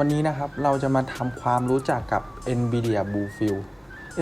วันนี้นะครับเราจะมาทำความรู้จักกับ NVIDIA Bluefield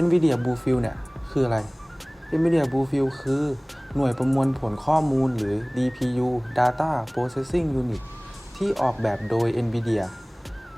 NVIDIA Bluefield เนี่ยคืออะไร NVIDIA Bluefield คือหน่วยประมวลผลข้อมูลหรือ DPU Data Processing Unit ที่ออกแบบโดย NVIDIA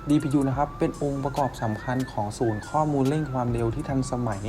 DPU นะครับเป็นองค์ประกอบสำคัญของศูนย์ข้อมูลเร่งความเร็วที่ทันสมัย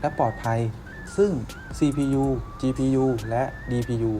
และปลอดภัย ซึ่ง CPU GPU และ DPU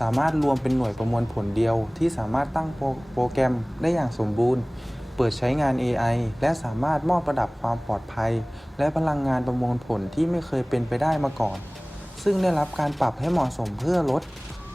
สามารถรวมเป็นหน่วยประมวลผลเดียว ที่สามารถตั้งโปรโปรแกรมได้อย่างสมบูรณ์ ปิดใช้งาน AI และสามารถมอบระดับความปลอดภัย และพลังงานประมวลผลที่ไม่เคยเป็นไปได้มาก่อน ซึ่งได้รับการปรับให้เหมาะสมเพื่อลด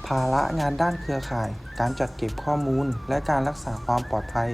ภาระงานด้านเครือข่าย การจัดเก็บข้อมูล และการรักษาความปลอดภัย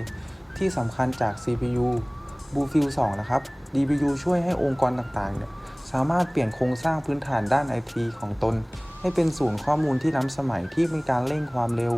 ที่สำคัญจาก CPU Bluefield 2 นะครับ DPU ช่วยให้องค์กรต่างๆเนี่ยสามารถเปลี่ยนโครงสร้างพื้นฐานด้าน IT ของตน ให้เป็นศูนย์ข้อมูลที่ล้ำสมัยที่มีการเร่งความเร็ว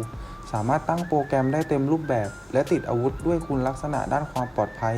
สามารถตั้งโปรแกรมได้เต็มรูปแบบ และติดอาวุธด้วยคุณลักษณะด้านความปลอดภัย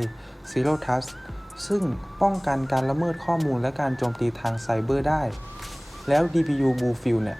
Zero Trust ซึ่งป้องกันการละเมิดข้อมูลและการโจมตีทางไซเบอร์ได้ แล้ว DPU Bluefield เนี่ย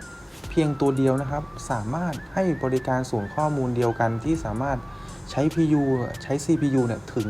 เพียงตัวเดียวนะครับ สามารถให้บริการศูนย์ข้อมูลเดียวกันที่สามารถใช้ PU ใช้ CPU เนี่ยถึง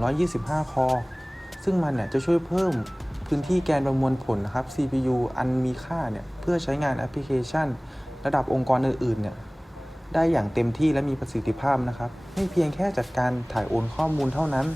125 คอ ซึ่งมันเนี่ยจะช่วยเพิ่มพื้นที่แกนประมวลผลนะครับ CPU อันมีค่าเนี่ยเพื่อใช้งานแอปพลิเคชัน ระดับองค์กรอื่นๆเนี่ย ได้อย่างเต็มที่และมีประสิทธิภาพนะครับ ไม่เพียงแค่จัดการถ่ายโอนข้อมูลเท่านั้น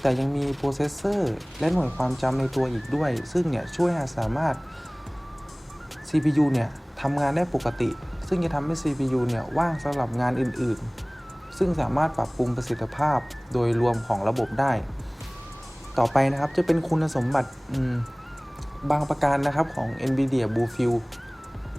แต่ยังมีโปรเซสเซอร์และหน่วยความจำในตัวอีกด้วย ซึ่งเนี่ยช่วยให้สามารถ CPU เนี่ยทำงานได้ปกติ ซึ่งจะทำให้ CPU เนี่ยว่างสำหรับงานอื่นๆ ซึ่งสามารถปรับปรุงประสิทธิภาพโดยรวมของระบบได้ ต่อไปนะครับจะเป็นคุณสมบัติบางประการนะครับของ NVIDIA Bluefield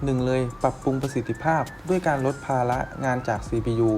หนึ่งเลยปรับปรุงประสิทธิภาพด้วยการลดภาระงานจาก CPU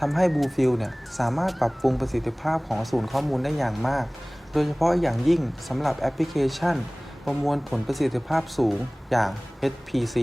ทำให้ Bluefield เนี่ยสามารถปรับปรุงประสิทธิภาพของศูนย์ข้อมูลได้อย่างมาก โดยเฉพาะอย่างยิ่งสำหรับแอปพลิเคชัน ประมวลผลประสิทธิภาพสูงอย่าง HPC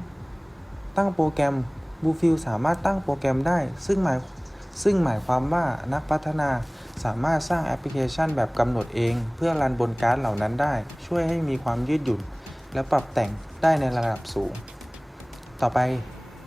2. ตั้งโปรแกรม Bluefield สามารถตั้งโปรแกรมได้ ซึ่งหมายซึ่งหมายความว่านักพัฒนาสามารถสร้างแอปพลิเคชันแบบกำหนดเอง เพื่อรันบนการ์ดเหล่านั้นได้ ช่วยให้มีความยืดหยุ่น และปรับแต่งได้ในระดับสูง ต่อไป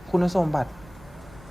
คุณสมบัติ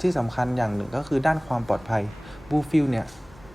ที่สำคัญอย่างหนึ่งก็คือด้านความปลอดภัย Bluefield เนี่ย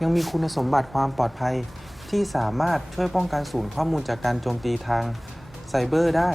ยังมีคุณสมบัติความปลอดภัยที่สามารถช่วยป้องกันศูนย์ข้อมูลจากการโจมตีทางไซเบอร์ได้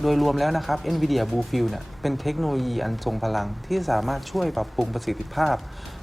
โดยรวมแล้วนะครับ NVIDIA Bluefield เนี่ยเป็นเทคโนโลยีอันทรงพลังที่สามารถช่วยปรับปรุงประสิทธิภาพ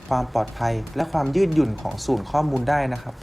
ความปลอดภัย และความยืดหยุ่นของศูนย์ข้อมูลได้นะครับ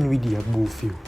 NVIDIA Bluefield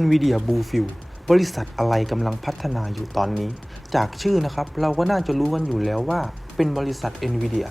NVIDIA Bluefield บริษัทอะไรกำลังพัฒนาอยู่ตอนนี้ จากชื่อนะครับเราก็น่าจะรู้กันอยู่แล้วว่าเป็นบริษัท NVIDIA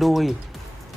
โดย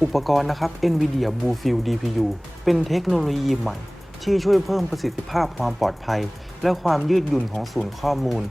อุปกรณ์นะครับ NVIDIA Bluefield DPU เป็นเทคโนโลยีใหม่ ที่ช่วยเพิ่มประสิทธิภาพความปลอดภัย และความยืดหยุ่นของศูนย์ข้อมูล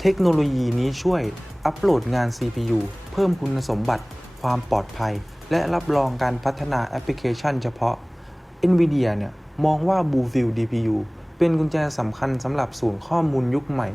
เทคโนโลยีนี้ช่วยอัปโหลดงาน CPU เพิ่มคุณสมบัติ ความปลอดภัย และรับรองการพัฒนาแอปพลิเคชันเฉพาะ NVIDIA เนี่ยมองว่า Bluefield DPU เป็นกุญแจสำคัญสำหรับศูนย์ข้อมูลยุคใหม่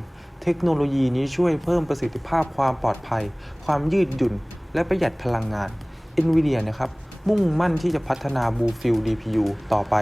เทคโนโลยีนี้ช่วยเพิ่มประสิทธิภาพความปลอดภัย ความยืดหยุ่น และประหยัดพลังงาน NVIDIA นะครับ มุ่งมั่นที่จะพัฒนา Bluefield DPU ต่อไป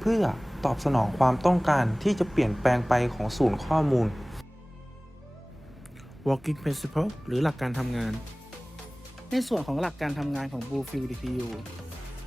เพื่อตอบสนองความต้องการที่จะเปลี่ยนแปลงไปของศูนย์ข้อมูล working principle หรือหลักการทำงาน ในส่วนของหลักการทำงานของ Bluefield DPU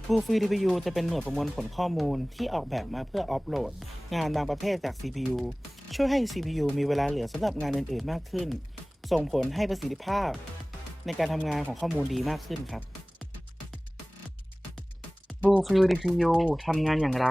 Bluefield DPU จะเป็นหน่วยประมวลผลข้อมูลที่ออกแบบมาเพื่อออฟโหลด งานบางประเภทจาก CPU ช่วยให้ CPU มีเวลาเหลือสำหรับงานอื่น ๆ มากขึ้น ส่งผลให้ประสิทธิภาพ ในการทำงานของข้อมูลดีมากขึ้นครับ Bluefield DPU ทำงานอย่างไร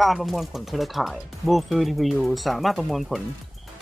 การประมวลผลเครือข่าย Bluefield DPU สามารถประมวลผล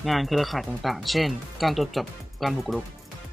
งานเครือข่ายต่างๆ เช่น การตรวจจับการบุกรุก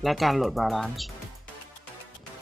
และการโหลดบาลานซ์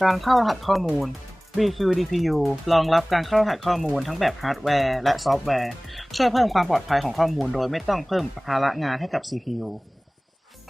การเข้ารหัสข้อมูล Bluefield DPU รองรับการเข้ารหัสข้อมูลทั้งแบบฮาร์ดแวร์และซอฟต์แวร์ ช่วยเพิ่มความปลอดภัยของข้อมูลโดยไม่ต้องเพิ่มภาระงานให้กับ CPU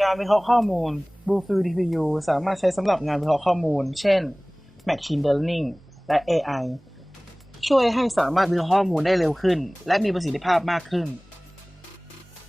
การวิเคราะห์ข้อมูล Bluefield DPU สามารถใช้สำหรับงานวิเคราะห์ข้อมูล เช่น Machine Learning และ AI ช่วยให้สามารถวิเคราะห์ข้อมูลได้เร็วขึ้น และมีประสิทธิภาพมากขึ้น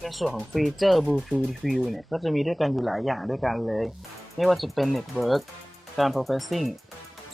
ในส่วนของฟีเจอร์ Bluefield DPU เนี่ยก็จะมีด้วยกันอยู่หลายอย่างด้วยกันเลย ไม่ว่าจะเป็น Network การ Processing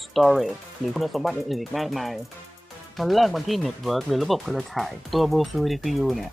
Storage หรือคุณสมบัติอื่นๆอีกมากมาย มันเริ่มกันที่ Network หรือระบบเครือข่าย ตัว Bluefield DPU เนี่ย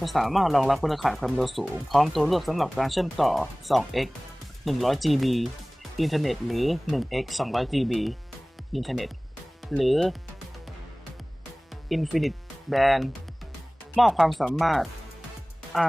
จะสามารถรองรับเครือข่ายความเร็วสูง พร้อมตัวเลือกสำหรับการเชื่อมต่อ 2x 100 GB อินเทอร์เน็ตหรือ 1x 200 GB อินเทอร์เน็ตหรือ Infinite Band มอบความสามารถ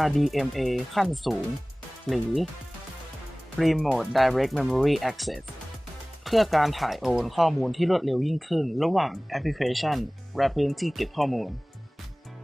RDMA ขั้นสูง หรือ Remote Direct Memory Access พื่อการถ่ายโอนข้อมูลที่รวดเร็วยิ่งขึ้น ระหว่างแอปพลิเคชันและพื้นที่เก็บข้อมูล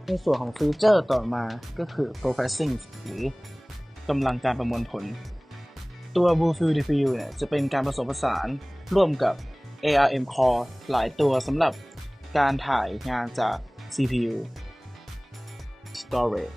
ในส่วนของฟีเจอร์ต่อมาก็คือ processing หรือกำลังการประมวลผล ตัว Bluefield DPU เนี่ยจะเป็นการผสมผสานร่วมกับ ARM Core หลายตัวสำหรับการถ่ายงานจาก CPU storage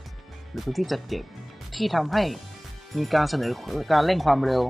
หรือพื้นที่จัดเก็บ ที่ทำให้มีการเสนอการเร่งความเร็ว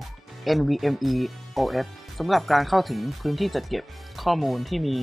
NVMe OS สำหรับการเข้าถึงพื้นที่จัดเก็บข้อมูลที่มี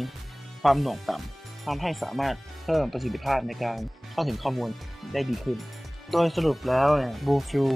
ความหน่วงต่ำทำให้สามารถเพิ่มประสิทธิภาพในการเข้าถึงข้อมูลได้ดีขึ้น โดยสรุปแล้วเนี่ย Bluefield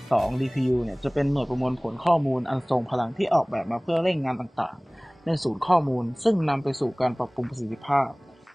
2 DPU เนี่ยจะเป็นหน่วยประมวลผลข้อมูลอันทรงพลังที่ออกแบบมาเพื่อเร่งงานต่างๆ ในศูนย์ข้อมูล ซึ่งนำไปสู่การปรับปรุงประสิทธิภาพ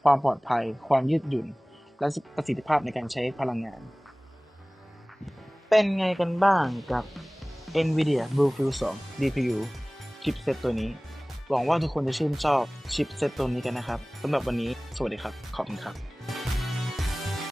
ความปลอดภัย ความยืดหยุ่น และประสิทธิภาพในการใช้พลังงาน เป็นไงกันบ้างกับ NVIDIA Bluefield 2 DPU ชิปเซตตัวนี้ หวังว่าทุกคนจะชื่นชอบชิปเซตตัวนี้กันนะครับสำหรับวันนี้สวัสดีครับ ขอบคุณครับ